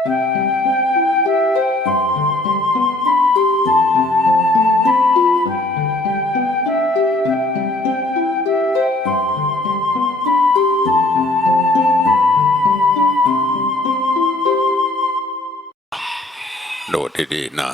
ดูดีๆนะ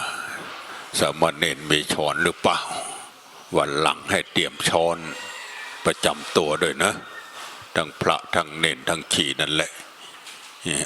สามเณรมีช้อนหรือเปล่า วันหลังให้เตรียมช้อนประจำตัวด้วยนะ ทั้งพระทั้งเนนทั้งขี่นั่นแหละ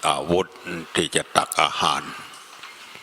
อาวุธที่จะตักอาหาร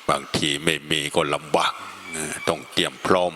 บางทีไม่มีก็ลำบากต้องเตรียมพร้อม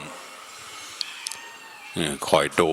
คอยดู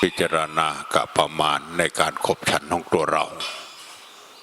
พิจารณากับประมาณในการขบฉันของตัวเรา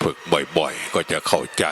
ฝึกบ่อยๆ ก็จะเข้าใจ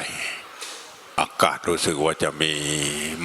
อากาศรู้สึกว่าจะมี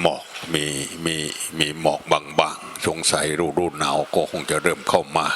หมอกมีมีมีหมอกบางๆ สงสัยฤดูหนาวก็คงจะเริ่มเข้ามา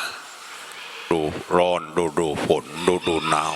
ดูร้อนดูดูฝนดูดูหนาว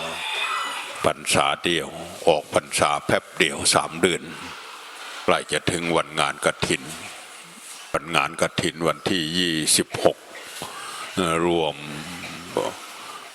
พรรษาเดียว ออกพรรษาแป๊บเดียวสามเดือนใกล้จะถึงวันงานกฐิน วันงานกฐินวันที่ยี่สิบหกรวม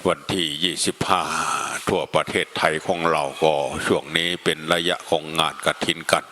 วันที่25ทั่วประเทศไทยของเราก็ช่วงนี้เป็นระยะของงานกระถินกัน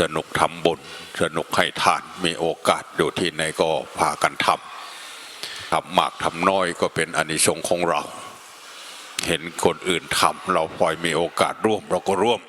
สนุกทำบุญสนุกให้ทานมีโอกาสอยู่ที่ไหนก็พากันทำทำมากทำน้อยก็เป็นอานิสงส์ของเรา เห็นคนอื่นทำเราพลอยมีโอกาสร่วม เราก็ร่วม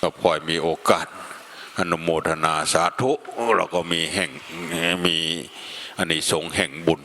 ก็พลอยมีโอกาสอนุโมทนาสาธุเราก็มีแห่งมีอานิสงส์แห่งบุญ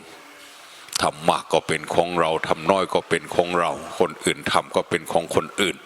ทำมากก็เป็นของเราทำน้อยก็เป็นของเรา คนอื่นทำก็เป็นของคนอื่น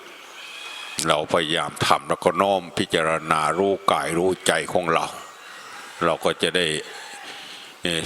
เราพยายามทำแล้วก็น้อมพิจารณารู้กายรู้ใจของเรา เราก็จะได้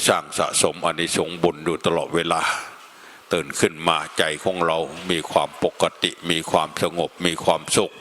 สร้างสะสมอานิสงส์บุญอยู่ตลอดเวลา ตื่นขึ้นมาใจของเรามีความปกติ มีความสงบ มีความสุข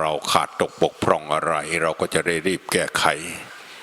เราขาดตกบกพร่องอะไร เราก็จะได้รีบแก้ไข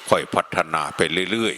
ค่อยพัฒนาไปเรื่อย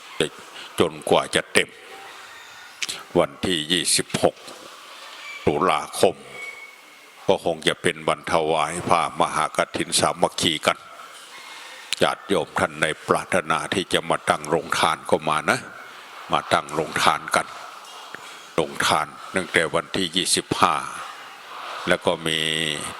ๆจนกว่าจะเต็ม วันที่ 26 ตุลาคม ก็คงจะเป็นวันถวายผ้ามหากฐินสามัคคีกันญาติโยมท่านในปรารถนาที่จะมาตั้งโรงทานก็มานะ มาตั้งโรงทานกัน โรงทานตั้งแต่วันที่ 25 แล้วก็มี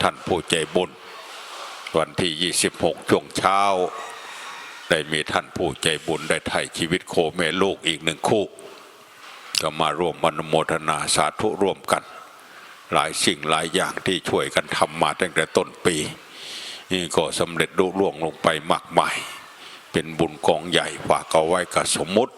ท่านผู้ใจบุญ วันที่ 26 ช่วงเช้า ได้มีท่านผู้ใจบุญได้ไถ่ชีวิตโคแม่ลูกอีกหนึ่งคู่ ก็มาร่วมอนุโมทนาสาธุร่วมกัน หลายสิ่งหลายอย่างที่ช่วยกันทำมาตั้งแต่ต้นปีนี่ก็สำเร็จลุล่วงลงไปมากมาย เป็นบุญกองใหญ่ฝากเอาไว้กับสมมติ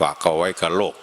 ฝากเอาไว้กับโลก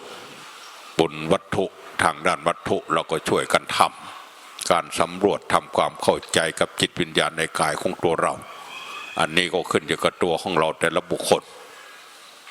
บุญวัตถุทางด้านวัตถุเราก็ช่วยกันทำการสำรวจทำความเข้าใจกับจิตวิญญาณในกายของตัวเรา อันนี้ก็ขึ้นอยู่กับตัวของเราแต่ละบุคคล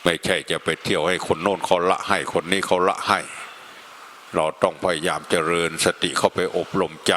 ไม่ใช่จะไปเที่ยวให้คนโน้นเขาละให้คนนี้เขาละให้ เราต้องพยายามเจริญสติเข้าไปอบรมใจ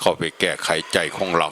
เข้าไปแก้ไขใจของเรา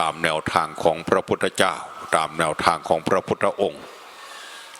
ตามแนวทางของพระพุทธเจ้า ตามแนวทางของพระพุทธองค์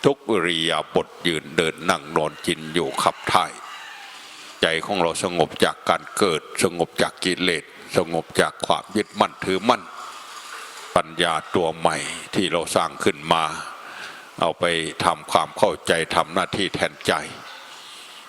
ทุกอิริยาบถยืนเดินนั่งนอนกินอยู่ขับถ่าย ใจของเราสงบจากการเกิด สงบจากกิเลสสงบจากความยึดมั่นถือมั่น ปัญญาตัวใหม่ที่เราสร้างขึ้นมา เอาไปทำความเข้าใจทำหน้าที่แทนใจ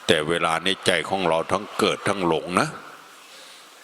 แต่เวลานี้ใจของเราทั้งเกิดทั้งหลงนะ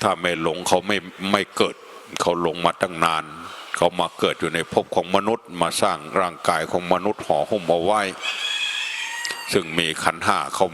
ถ้าไม่หลงเขาไม่ไม่เกิดเขาหลงมาตั้งนาน เขามาเกิดอยู่ในภพของมนุษย์ มาสร้างร่างกายของมนุษย์ห่อหุ้มเอาไว้ ซึ่งมีขันห้าเขา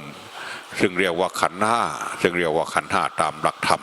ซึ่งเรียกว่าขันห้าซึ่งเรียกว่าขันห้าตามหลักธรรม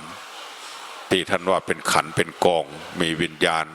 ที่ท่านว่าเป็นขันเป็นกอง มีวิญญาณ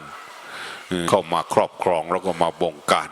เข้ามาครอบครองแล้วก็มาบงการ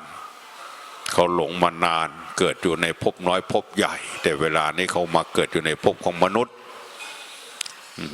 เขาหลงมานานเกิดอยู่ในภพน้อยภพใหญ่ แต่เวลานี้เขามาเกิดอยู่ในภพของมนุษย์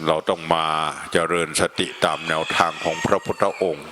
เราต้องมาเจริญสติตามแนวทางของพระพุทธองค์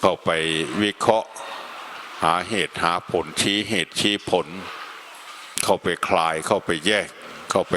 เข้าไปวิเคราะห์หาเหตุหาผลชี้เหตุชี้ผล เข้าไปคลายเข้าไปแยก เข้าไป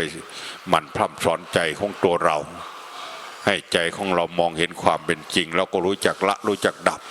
หมั่นพร่ำสอนใจของตัวเรา ให้ใจของเรามองเห็นความเป็นจริง แล้วก็รู้จักละรู้จักดับ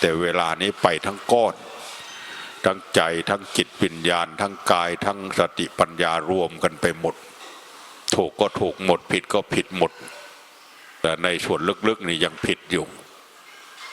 แต่เวลานี้ไปทั้งก้อน ทั้งใจทั้งจิตวิญญาณ ทั้งกายทั้งสติปัญญารวมกันไปหมด ถูกก็ถูกหมดผิดก็ผิดหมด แต่ในส่วนลึกๆนี่ยังผิดอยู่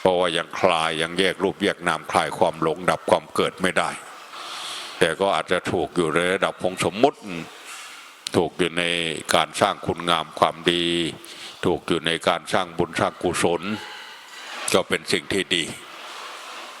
เพราะว่ายังคลายยังแยกรูปแยกนามคลายความหลงดับความเกิดไม่ได้ แต่ก็อาจจะถูกอยู่ในระดับของสมมุติ ถูกอยู่ในการสร้างคุณงามความดี ถูกอยู่ในการสร้างบุญสร้างกุศล ก็เป็นสิ่งที่ดี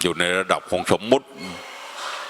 อยู่ในระดับของสมมุติ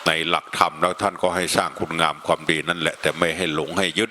ในหลักธรรมแล้วท่านก็ให้สร้างคุณงามความดีนั่นแหละ แต่ไม่ให้หลงให้ยึด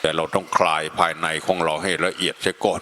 แต่เราต้องคลายภายในของเราให้ละเอียดเสียก่อน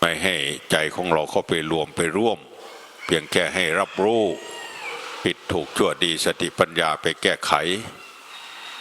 ไม่ให้ใจของเราเข้าไปรวมไปร่วม เพียงแค่ให้รับรู้ผิดถูกชั่วดีสติปัญญาไปแก้ไข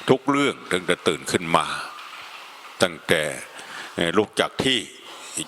ทุกเรื่องถึงจะตื่นขึ้นมา ตั้งแต่ลุกจากที่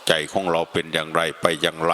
ใจของเราเป็นอย่างไรไปอย่างไร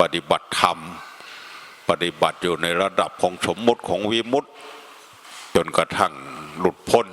ปฏิบัติธรรม ปฏิบัติอยู่ในระดับของสมมุติของวิมุตติจนกระทั่งหลุดพ้น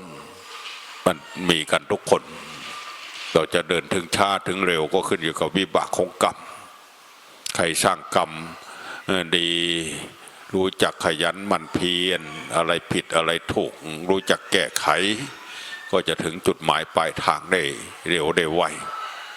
มันมีกันทุกคน เราจะเดินถึงช้าถึงเร็วก็ขึ้นอยู่กับวิบากของกรรม ใครสร้างกรรมดีรู้จักขยันหมันเพียรอะไรผิดอะไรถูก รู้จักแก้ไข ก็จะถึงจุดหมายปลายทางได้เร็วได้ไว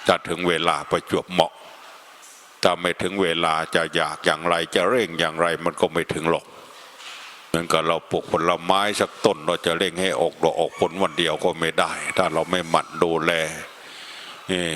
ถ้าถึงเวลาประจวบเหมาะถ้าไม่ถึงเวลาจะอยากอย่างไรจะเร่งอย่างไรมันก็ไม่ถึงหรอกเหมือนกับเราปลูกผลไม้สักต้นเราจะเร่งให้ออกดอกออกผลวันเดียวก็ไม่ได้ ถ้าเราไม่หมั่นดูแล นี่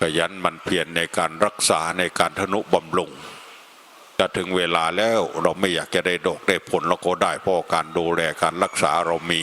ขยันมันเพียรในการรักษาในการทนุบำรุงถ้าถึงเวลาแล้วเราไม่อยากจะได้ดอกได้ผลเราก็ได้เพราะการดูแลการรักษาเรามี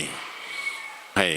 ให้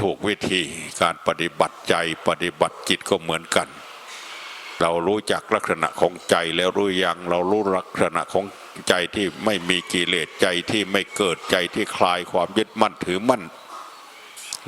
ถูกวิธีการปฏิบัติใจปฏิบัติจิตก็เหมือนกัน เรารู้จักลักษณะของใจแล้วรู้ยังเรารู้ลักษณะของใจที่ไม่มีกิเลสใจที่ไม่เกิดใจที่คลายความยึดมั่นถือมั่น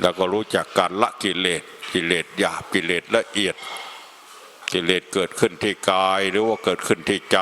แล้วก็รู้จักการละกิเลสกิเลสหยาบกิเลสละเอียด กิเลสเกิดขึ้นที่กายหรือว่าเกิดขึ้นที่ใจ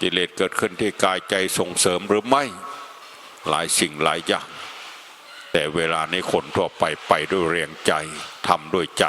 กิเลสเกิดขึ้นที่กายใจส่งเสริมหรือไม่หลายสิ่งหลายอย่างแต่เวลานี้คนทั่วไปไปด้วยเรียงใจทำด้วยใจ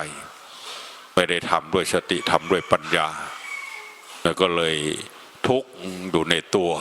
ไม่ได้ทำด้วยสติทำด้วยปัญญา แล้วก็เลยทุกข์อยู่ในตัว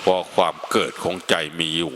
เพราะความเกิดของใจมีอยู่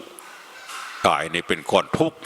กายนี่เป็นก้อนทุกข์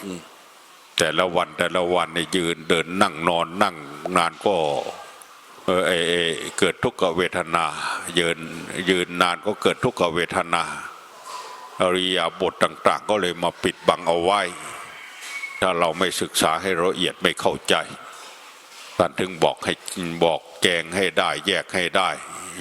แต่ละวันแต่ละวันเนี่ยืนเดินนั่งนอนนั่งนานก็เออเอเกิดทุกขเวทนา ยืนยืนนานก็เกิดทุกขเวทนาอริยาบทต่าง ๆ ก็เลยมาปิดบังเอาไว้ ถ้าเราไม่ศึกษาให้ละเอียดไม่เข้าใจท่านถึงบอกให้บอกแกงให้ได้แยกให้ได้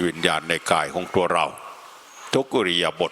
วิญญาณในกายของตัวเรา ทุกอริยาบท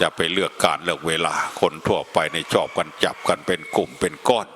จะไปเลือกการเลือกเวลา คนทั่วไปในชอบกันจับกันเป็นกลุ่มเป็นก้อน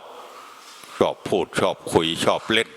ชอบพูดชอบคุยชอบเล่น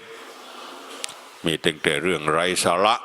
มีตั้งแต่เรื่องไร้สาระ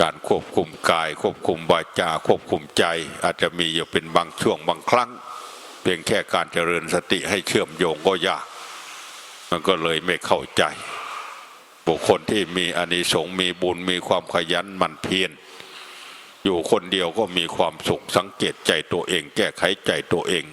การควบคุมกาย ควบคุมวาจาควบคุมใจ อาจจะมีอยู่เป็นบางช่วงบางครั้ง เพียงแค่การเจริญสติให้เชื่อมโยงก็ยาก มันก็เลยไม่เข้าใจ บุคคลที่มีอานิสงส์มีบุญมีความขยันหมั่นเพียร อยู่คนเดียวก็มีความสุขสังเกตใจตัวเอง แก้ไขใจตัวเอง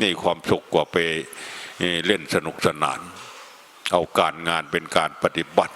นี่ความสุขกว่าไปเล่นสนุกสนาน เอาการงานเป็นการปฏิบัติ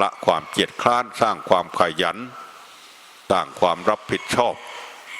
ละความเกียจคร้านสร้างความขยันสร้างความรับผิดชอบ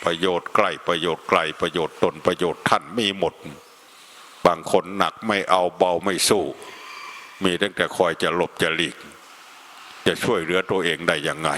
ประโยชน์ใกล้ประโยชน์ไกลประโยชน์ตนประโยชน์ท่านมีหมด บางคนหนักไม่เอาเบาไม่สู้ มีตั้งแต่คอยจะหลบจะหลีก จะช่วยเหลือตัวเองได้ยังไง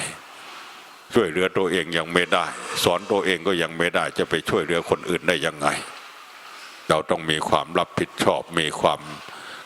ช่วยเหลือตัวเองยังไม่ได้ สอนตัวเองก็ยังไม่ได้ จะไปช่วยเหลือคนอื่นได้ยังไง เราต้องมีความรับผิดชอบ มีความ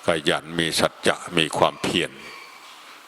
ขยันมีสัจจะมีความเพียร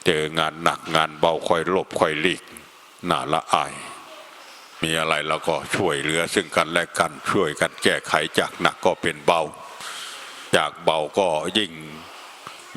เจองานหนักงานเบาคอยหลบคอยหลีกหน่าละอาย มีอะไรเราก็ช่วยเหลือซึ่งกันและกันช่วยกันแก้ไขจากหนักก็เป็นเบา จากเบาก็ยิ่ง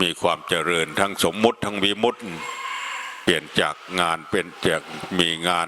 มีความเจริญทั้งสมมุติทั้งวิมุตติ เปลี่ยนจากงานเป็นจากมีงาน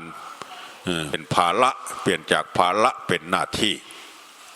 เป็นภาระเปลี่ยนจากภาระเป็นหน้าที่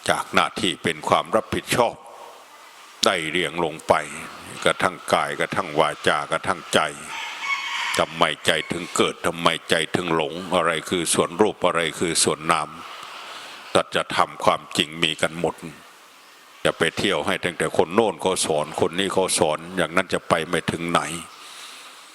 จากหน้าที่เป็นความรับผิดชอบได้เรียงลงไปกระทั่งกายกระทั่งวาจากระทั่งใจทำไมใจถึงเกิดทำไมใจถึงหลงอะไรคือส่วนรูปอะไรคือส่วนนามสัดจธรรมความจริงมีกันหมดจะไปเที่ยวให้ตั้งแต่คนโน่นเขาสอนคนนี้เขาสอนอย่างนั้นจะไปไม่ถึงไหน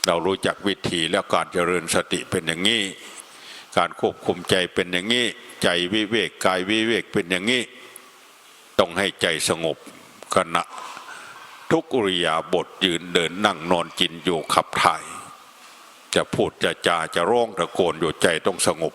เรารู้จักวิธีแล้วการเจริญสติเป็นอย่างนี้ การควบคุมใจเป็นอย่างนี้ ใจวิเวกกายวิเวกเป็นอย่างนี้ ต้องให้ใจสงบขณะทุกอริยาบทยืนเดินนั่งนอนกินอยู่ขับถ่าย จะพูดจะจาจะร้องตะโกนอยู่ใจต้องสงบ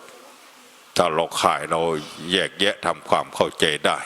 ถ้าเราขายเราแยกแยะทำความเข้าใจได้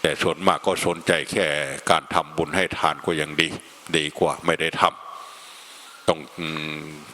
แต่ส่วนมากก็สนใจแค่การทำบุญให้ทานก็ยังดี ดีกว่าไม่ได้ทำ ต้อง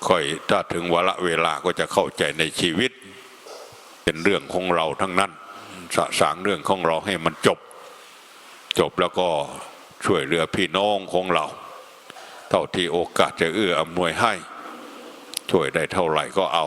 ค่อยถ้าถึงวาระเวลาก็จะเข้าใจในชีวิต เป็นเรื่องของเราทั้งนั้นสะสางเรื่องของเราให้มันจบ จบแล้วก็ช่วยเหลือพี่น้องของเรา เท่าที่โอกาสจะเอื้ออำนวยให้ ช่วยได้เท่าไหร่ก็เอา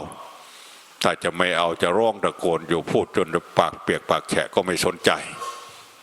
ถ้าจะไม่เอาจะร้องตะโกนอยู่พูดจนปากเปียกปากแฉะก็ไม่สนใจ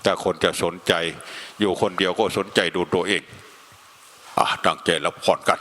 ถ้าคนจะสนใจอยู่คนเดียวก็สนใจดูตัวเองอะตั้งใจรับพรกัน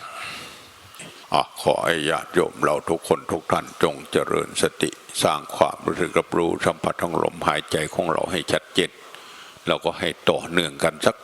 อะขอให้ญาติโยมเราทุกคนทุกท่านจงเจริญสติสร้างความรู้สึกรับรู้สัมผัสทั้งลมหายใจของเราให้ชัดเจนแล้วก็ให้ต่อเนื่องกันสัก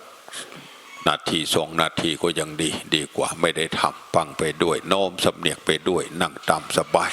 นาทีสองนาทีก็ยังดี ดีกว่าไม่ได้ทำฟังไปด้วยโน้มสำเนียกไปด้วยนั่งตามสบาย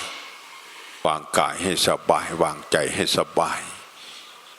วางกายให้สบายวางใจให้สบาย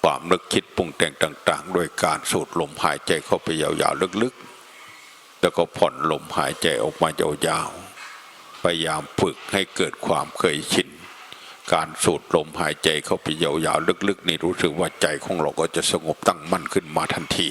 ความนึกคิดปรุงแต่งต่างๆ โดยการสูดลมหายใจเข้าไปยาวๆลึกๆ แล้วก็ผ่อนลมหายใจออกมายาวๆ พยายามฝึกให้เกิดความเคยชิน การสูดลมหายใจเข้าไปยาวๆลึกๆนี่รู้สึกว่าใจของเราก็จะสงบตั้งมั่นขึ้นมาทันที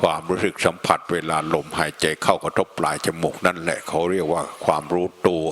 ความรู้สึกสัมผัสเวลาลมหายใจเข้ากระทบปลายจมูกนั่นแหละเขาเรียกว่าความรู้ตัว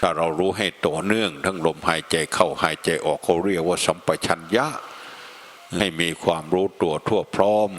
ถ้าเรารู้ให้ต่อเนื่อง ทั้งลมหายใจเข้าหายใจออกเขาเรียกว่าสัมปชัญญะ ให้มีความรู้ตัวทั่วพร้อม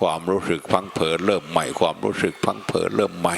ความรู้สึกพังเผลอเริ่มใหม่ ความรู้สึกพังเผลอเริ่มใหม่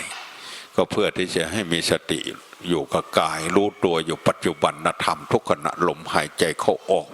ก็เพื่อที่จะให้มีสติอยู่กับกาย รู้ตัวอยู่ปัจจุบันธรรมทุกขณะลมหายใจเข้าออก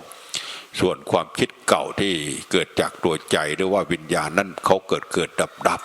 ส่วนความคิดเก่าที่เกิดจากตัวใจหรือว่าวิญญาณนั้นเขาเกิดเกิดดับดับ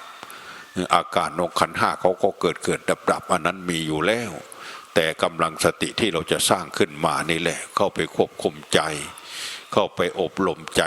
อาการนกขันห้าเขาก็เกิดเกิดดับดับอันนั้นมีอยู่แล้ว แต่กำลังสติที่เราจะสร้างขึ้นมานี่แหละ เข้าไปควบคุมใจ เข้าไปอบรมใจ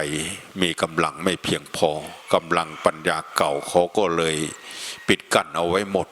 มีกำลังไม่เพียงพอกำลังปัญญาเก่าเขาก็เลย ปิดกั้นเอาไว้หมด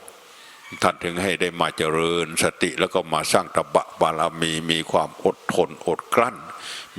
ท่านถึงให้ได้มาเจริญสติแล้วก็มาสร้างตบะบารมีมีความอดทนอดกลั้น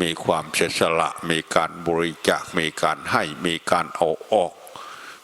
มีความเสียสละมีการบริจาคมีการให้มีการเอาออก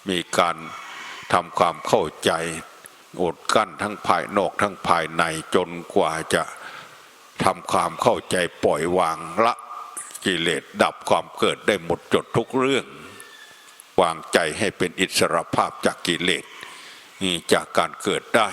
มีการทำความเข้าใจอดกลั้นทั้งภายนอกทั้งภายในจนกว่าจะทำความเข้าใจปล่อยวางละกิเลสดับความเกิดได้หมดจดทุกเรื่อง วางใจให้เป็นอิสรภาพจากกิเลส จากการเกิดได้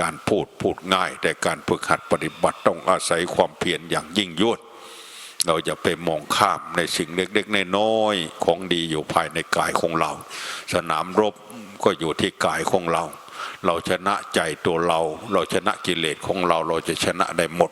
การพูดพูดง่าย แต่การฝึกหัดปฏิบัติต้องอาศัยความเพียรอย่างยิ่งยวด เราจะไปมองข้ามในสิ่งเล็กๆน้อยๆของดีอยู่ภายในกายของเรา สนามรบก็อยู่ที่กายของเรา เราชนะใจตัวเรา เราชนะกิเลสของเราเราจะชนะได้หมด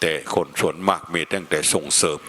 แต่คนส่วนมากมีตั้งแต่ส่งเสริม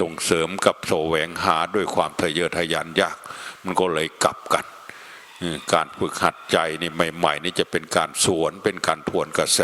ส่งเสริมกับโสแวงหาด้วยความทะเยอทะยานยาก มันก็เลยกลับกัน การฝึกหัดใจนี่ใหม่ ๆ นี่จะเป็นการสวนเป็นการทวนกระแส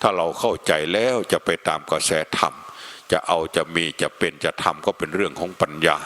ถ้าเราเข้าใจแล้วจะไปตามกระแสธรรม จะเอาจะมีจะเป็นจะทำก็เป็นเรื่องของปัญญา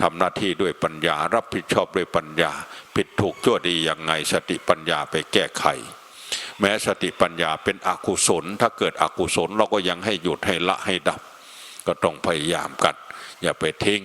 ทำหน้าที่ด้วยปัญญารับผิดชอบด้วยปัญญา ผิดถูกชั่วดีย่างไงสติปัญญาไปแก้ไข แม้สติปัญญาเป็นอกุศล ถ้าเกิดอกุศลเราก็ยังให้หยุดให้ละให้ดับ ก็ต้องพยายามกัน อย่าไปทิ้ง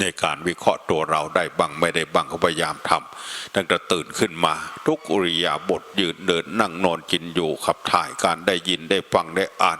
ในการวิเคราะห์ตัวเราได้บ้างไม่ได้บ้างก็พยายามทำตั้งแต่ตื่นขึ้นมา ทุกอุริยาบทยืนเดินนั่งนอนกินอยู่ขับถ่ายการได้ยินได้ฟังได้อ่าน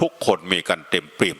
ทุกคนมีกันเต็มปี่ม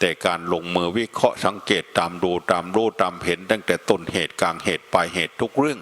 แต่การลงมือวิเคราะห์สังเกตตามดูตามรู้ตามเห็น ตั้งแต่ต้นเหตุกลางเหตุปลายเหตุทุกเรื่อง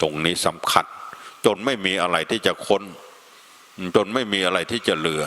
ตรงนี้สำคัญ จนไม่มีอะไรที่จะค้น จนไม่มีอะไรที่จะเหลือ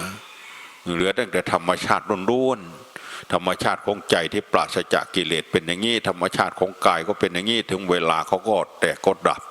เหลือตั้งแต่ธรรมชาติล้วนๆ ธรรมชาติของใจที่ปราศจากกิเลสเป็นอย่างนี้ ธรรมชาติของกายก็เป็นอย่างนี้ถึงเวลาเขาก็แตกก็ดับ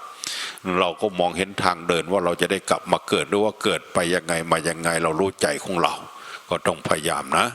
เราก็มองเห็นทางเดินว่าเราจะได้กลับมาเกิดหรือว่าเกิดไปยังไงมายังไงเรารู้ใจของเรา ก็ต้องพยายามนะ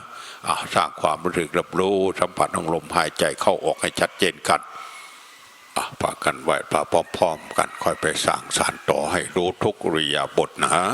สร้างความรู้สึกรับรู้สัมผัสของลมหายใจเข้าออกให้ชัดเจนกันอะพากันไหวพาพร้อมๆกันค่อยไปสร้างสารต่อให้รู้ทุกริยาบทนะอะ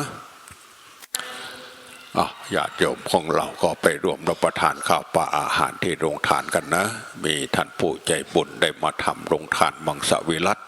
ญาติโยมของเราก็ไปร่วมรับประทานข้าวปลาอาหารที่โรงทานกันนะ มีท่านผู้ใจบุญได้มาทำโรงทานมังสวิรัต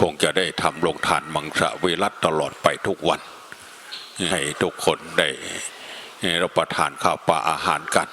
คงจะได้ทำโรงทานมังสวิรัตตลอดไปทุกวัน ให้ทุกคนได้รับประทานข้าวปลาอาหารกัน